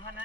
duha na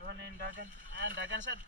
duha na yung dagan. Ah dagan sad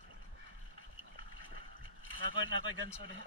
nakoy nakoy ganso diha.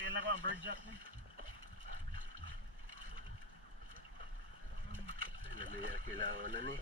Feel ako ang birdjack ni. Kailangan na ni.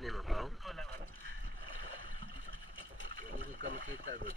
Ni wala. Hindi ka makita bro.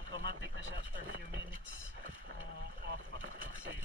Automatic na siya after few minutes. Uh, off pa. Save.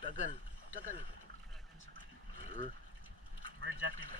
Dagan, dagan. Hmm. Bird jacket.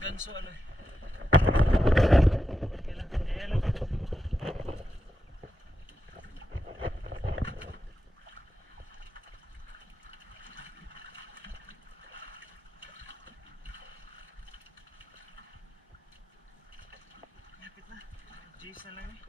Ganso ano eh. Kapit na. Lang. Eh,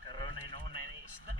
Karoon na yung isda.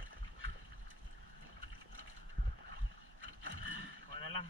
Kuha na lang.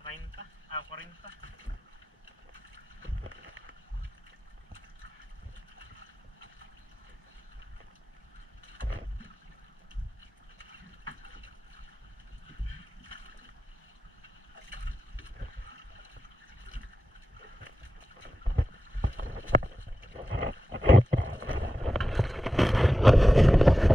30. Ah, 40.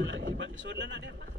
Wala iba. Isod lang na din.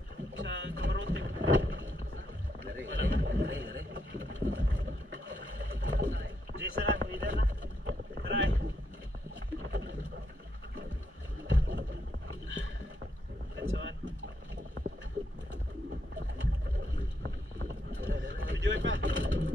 back.